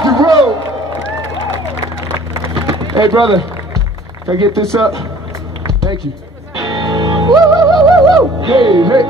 rock and roll. Hey, brother, can I get this up? Thank you. Woo, woo, woo, woo, woo. Hey, hey.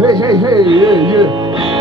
Hey, hey, hey, yeah, yeah.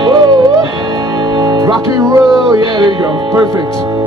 Woo, woo. Rock and roll. Yeah, there you go. Perfect.